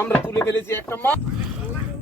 আমরা তুলে ফেলেছি একটা মাছ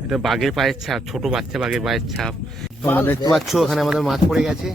এটা বাঘের পায়ের ছাপ ছোট বাচ্চা বাঘের পায়ের ছাপ। তোমরা দেখতে পাচ্ছ ওখানে আমাদের মাছ পড়ে গেছে।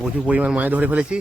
প্রচুর পরিমাণ মাছ ধরে ফেলেছি।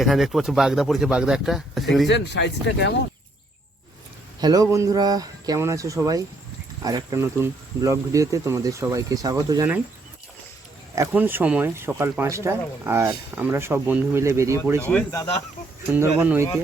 এখানে দেখতে পাচ্ছ বাগদা পড়েছে বাগদা একটা দেখছেন সাইজটা কেমন? হ্যালো বন্ধুরা কেমন আছো সবাই? আর একটা নতুন ব্লগ ভিডিওতে তোমাদের সবাইকে স্বাগত জানাই। এখন সময় সকাল পাঁচটা আর আমরা সব বন্ধু মিলে বেরিয়ে পড়েছি সুন্দরবন নদীতে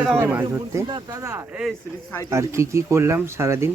থেকে মাছ ধরতে। আর কি কি করলাম সারাদিন?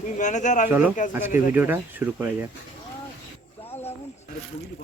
চলো আজকের ভিডিওটা শুরু করা যাক।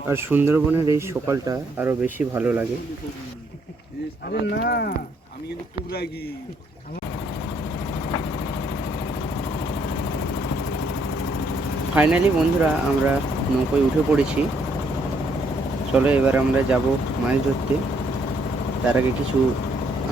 আর সুন্দরবনের এই সকালটা আরও বেশি ভালো লাগে। না। আমি কিন্তু ফাইনালি বন্ধুরা আমরা নৌকোয় উঠে পড়েছি। চলো এবার আমরা যাব মাছ ধরতে। তার আগে কিছু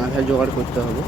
আধার জোগাড় করতে হবে।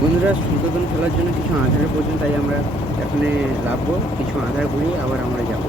বন্ধুরা সুন্দরবন খেলার জন্য কিছু আধারের প্রয়োজন তাই আমরা এখানে লাভবো কিছু আধার ঘুরিয়ে আবার আমরা যাব।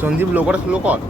সন্দীপ লোকরা স্লো কর।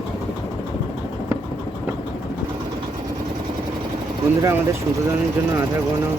বন্ধুরা আমাদের সুন্দরবনের জন্য আধার বানানো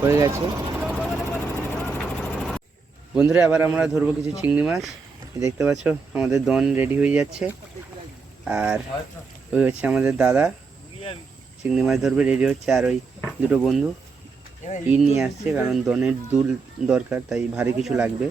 হয়ে গেছে। বন্ধুরা আবার আমরা ধরবো কিছু চিংড়ি মাছ। দেখতে পাচ্ছ আমাদের দন রেডি হয়ে যাচ্ছে। আর ওই হচ্ছে আমাদের দাদা। চিংড়ি মাছ ধরবে, রেডি হচ্ছে। আর ওই দুটো বন্ধু, ই নিয়ে আসছে, কারণ দনের দুল দরকার, তাই ভারী কিছু লাগবে।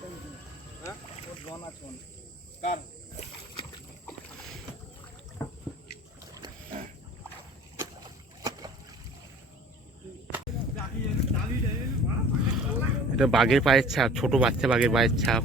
এটা বাঘের পায়ের ছাপ, ছোট বাচ্চা বাঘের পায়ের ছাপ।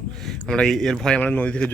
আমরা এর ভয়ে আমরা নদী থেকে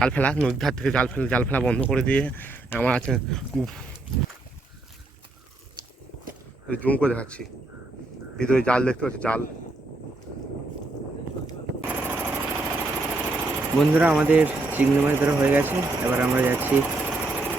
জাল ফেলা, নদীর ধার থেকে জাল ফেলা জাল ফেলা বন্ধ করে দিয়ে, আমার আছে জুম করে দেখাচ্ছি ভিতরে জাল দেখতে পাচ্ছি জাল বন্ধুরা আমাদের চিংড়ি মাছ ধরা হয়ে গেছে এবার আমরা যাচ্ছি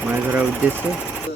মাছ ধরার উদ্দেশ্যে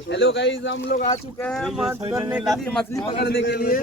हेलो गाइस हम लोग आ चुके हैं माछ करने के लिए मछली पकड़ने के लिए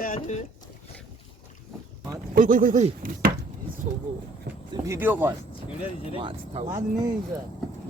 কই কই কই কই ভিডিও কর মাছ থাও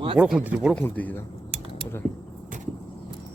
বড় খুঁত দিয়েছি বড় খুঁত দিয়েছি না ওটা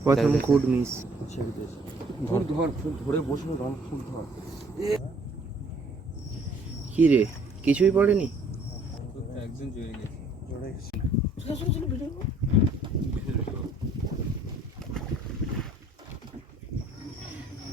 প্রথম খুড মিস ধর ধর ফুল ধরে বসবো ধর ফুল ধর। কি রে? কিছুই পড়েনি?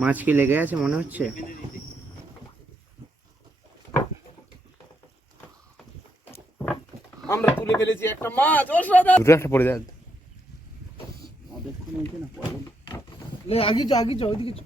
মাছ কি লেগে আছে মনে হচ্ছে? আমরা তুলে ফেলেছি একটা মাছ অসাধারণ। দুটো একটা পড়ে যায়। লে আগে চো। আগে ওইদিকে চো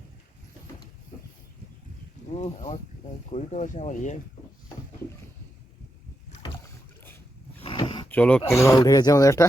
চলো খেলে ভালো উঠে গেছে আমাদের একটা।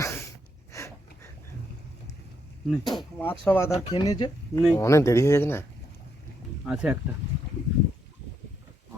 মাছ সব আধার খেয়ে নিয়েছে। অনেক দেরি হয়ে গেছে না? আছে একটা।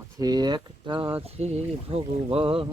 আছে একটা আছে ভগবান।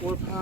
কোথা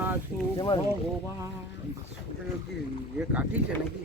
ইয়ে নাকি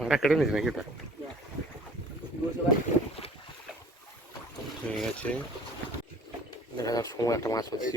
না কেটে নাকি দেখা যাক সময় একটা মাছ হচ্ছে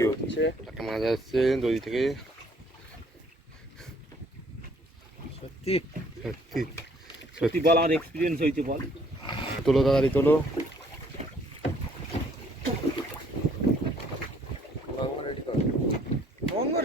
একটা মাছ আসছে থেকে সত্যি সত্যি সত্যি বল আমার এক্সপিরিয়েন্স হয়েছে বল তোলো দাদারি তোলো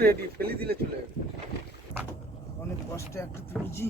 রেডি ফেলে দিলে চলে যাবে। অনেক কষ্টে একটা তুলেছি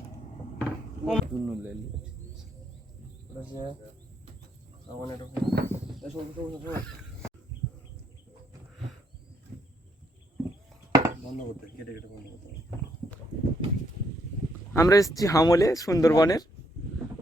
আমরা এসেছি হামলে সুন্দরবনের।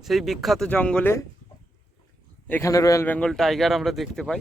সেই বিখ্যাত জঙ্গলে এখানে রয়্যাল বেঙ্গল টাইগার আমরা দেখতে পাই।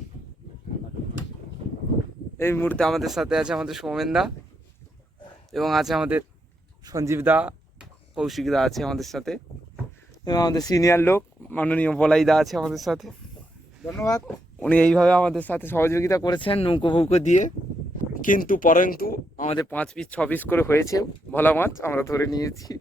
এই মুহূর্তে আমাদের সাথে আছে আমাদের সৌমেন দা এবং আছে আমাদের সঞ্জীব দা কৌশিক দা আছে আমাদের সাথে। এবং আমাদের সিনিয়র লোক মাননীয় বলাই দা আছে আমাদের সাথে। ধন্যবাদ। উনি এইভাবে আমাদের সাথে সহযোগিতা করেছেন নৌকো ফৌকো দিয়ে। কিন্তু পরন্তু আমাদের পাঁচ পিস ছ পিস করে হয়েছে। ভোলা মাছ আমরা ধরে নিয়েছি।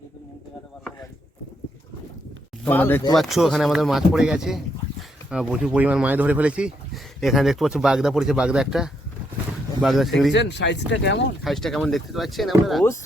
তোমরা দেখতে পাচ্ছ ওখানে আমাদের মাছ পড়ে গেছে। প্রচুর পরিমাণ মাছ ধরে ফেলেছি। এখানে দেখতে পাচ্ছ বাগদা পড়েছে বাগদা একটা। বাগদা চিংড়ি দেখছেন? সাইজটা কেমন? সাইজটা কেমন দেখতে তো পাচ্ছেন আপনারা? ওস।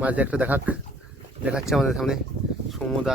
মাছ একটা দেখাক। দেখাচ্ছে আমাদের সামনে সমুদা।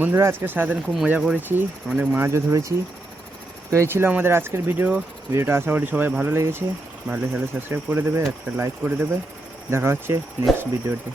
বন্ধুরা আজকে সারাদিন খুব মজা করেছি অনেক মাছও ধরেছি। তো এই ছিল আমাদের আজকের ভিডিও। ভিডিওটা আশা করি সবাই ভালো লেগেছে। ভালো লাগলে সাবস্ক্রাইব করে দেবে একটা লাইক করে দেবে। দেখা হচ্ছে নেক্সট ভিডিওতে